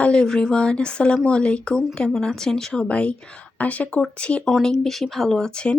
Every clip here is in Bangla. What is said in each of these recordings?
হ্যালো এভরিওয়ান আসসালামু আলাইকুম, কেমন আছেন সবাই? আশা করছি অনেক বেশি ভালো আছেন।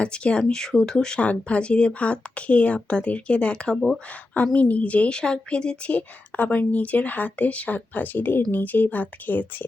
আজকে আমি শুধু শাক ভাজি দিয়ে ভাত খেয়ে আপনাদেরকে দেখাবো। আমি নিজেই শাক ভেজেছি, আবার নিজের হাতে শাক ভাজি দিয়ে নিজেই ভাত খেয়েছি।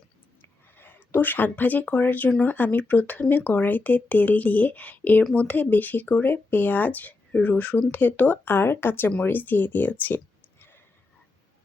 তো শাক ভাজি করার জন্য আমি প্রথমে কড়াইতে তেল দিয়ে এর মধ্যে বেশি করে পেঁয়াজ, রসুন থেতো আর কাঁচামরিচ দিয়ে দিয়েছি।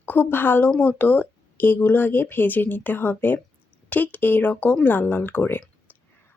খুব ভালো মতো এগুলো আগে ভেজে নিতে হবে। ঠিক এই রকম লাল লাল করে।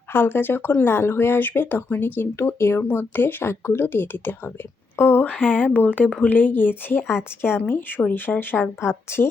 হালকা যখন লাল হয়ে আসবে তখনই কিন্তু এর মধ্যে শাকগুলো দিয়ে দিতে হবে। ও হ্যাঁ বলতে ভুলেই গিয়েছি। আজকে আমি সরিষার শাক ভাবছি।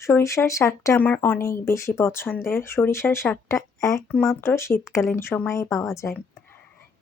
সরিষার শাকটা আমার অনেক বেশি পছন্দের। সরিষার শাকটা একমাত্র শীতকালীন সময়ে পাওয়া যায়।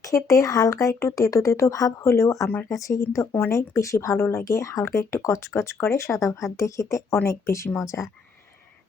খেতে হালকা একটু তেতো তেতো ভাব হলেও আমার কাছে কিন্তু অনেক বেশি ভালো লাগে। হালকা একটু কচকচ করে সাদা ভাত দিয়ে খেতে অনেক বেশি মজা।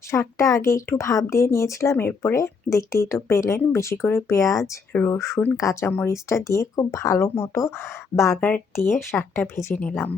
শাকটা আগে একটু ভাপ দিয়ে নিয়েছিলাম, এরপরে দেখতেই তো পেলেন, বেশি করে পেঁয়াজ, রসুন, কাঁচামরিচটা দিয়ে খুব ভালো মতো বাগার দিয়ে শাকটা ভেজে নিলাম।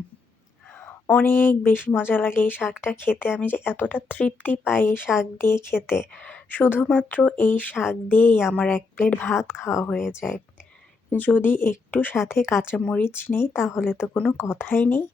অনেক বেশি মজা লাগে এই শাকটা খেতে, আমি যে এতটা তৃপ্তি পাই এই শাক দিয়ে খেতে। শুধুমাত্র এই শাক দিয়েই আমার এক প্লেট ভাত খাওয়া হয়ে যায়। যদি একটু সাথে কাঁচামরিচ নেই, তাহলে তো কোনো কথাই নেই।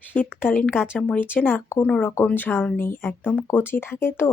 শীতকালীন কাঁচামরিচে না কোনো রকম ঝাল নেই। একদম কচি থাকে তো।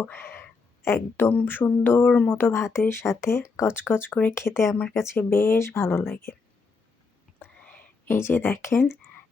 একদম সুন্দর মতো ভাতের সাথে কচকচ করে খেতে আমার কাছে বেশ ভালো লাগে। এই যে দেখেন,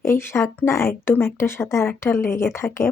এই শাক না একদম একটার সাথে আর একটা লেগে থাকে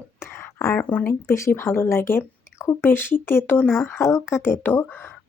আর অনেক বেশি ভালো লাগে। খুব বেশি তেতো না, হালকা তেতো।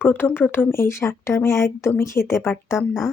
প্রথম প্রথম এই শাকটা আমি একদমই খেতে পারতাম না।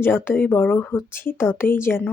যতই বড় হচ্ছি, ততই যেন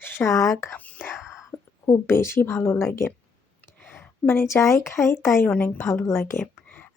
শাক খুব বেশি ভালো লাগে। মানে যাই খাই, তাই অনেক ভালো লাগে।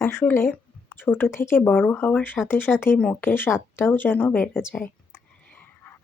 আসলে ছোট থেকে বড় হওয়ার সাথে সাথে মুখের স্বাদটাও যেন বেড়ে যায়।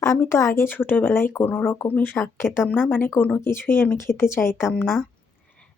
আমি তো আগে ছোটোবেলায় কোনো রকমই শাক খেতাম না মানে কোনো কিছুই আমি খেতে চাইতাম না।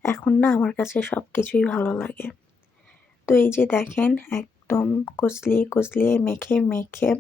এখন না আমার কাছে সব কিছুই ভালো লাগে। তো এই যে দেখেন একদম কচলিয়ে কচলিয়ে মেখে মেখে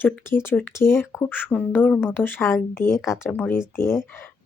চটকিয়ে চটকিয়ে খুব সুন্দর মতো শাক দিয়ে, কাঁচামরিচ দিয়ে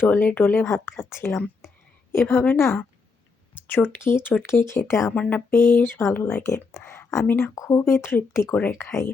ডলে ডলে ভাত খাচ্ছিলাম। এভাবে না চটকিয়ে চটকিয়ে খেতে আমার না বেশ ভালো লাগে। আমি না খুবই তৃপ্তি করে খাই।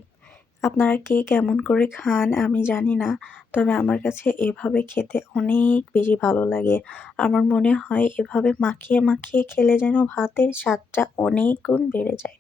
আপনারা কে কেমন করে খান আমি জানি না, তবে আমার কাছে এভাবে খেতে অনেক বেশি ভালো লাগে। আমার মনে হয় এভাবে মাখিয়ে মাখিয়ে খেলে যেন ভাতের স্বাদটা অনেক গুণ বেড়ে যায়।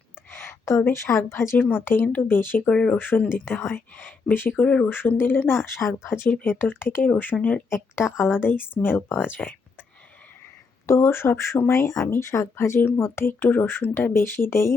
তবে শাক ভাজির মধ্যে কিন্তু বেশি করে রসুন দিতে হয়। বেশি করে রসুন দিলে না শাক ভাজির ভেতর থেকে রসুনের একটা আলাদাই স্মেল পাওয়া যায়। তো সব সময় আমি শাক ভাজির মধ্যে একটু রসুনটা বেশি দেই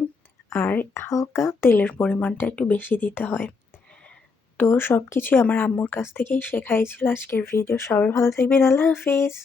আর হালকা তেলের পরিমাণটা একটু বেশি দিতে হয়। তো সব কিছুই আমার আম্মুর কাছ থেকেই শেখাই ছিল আজকের ভিডিও সবাই ভালো থাকবেন। আল্লাহ হাফিজ।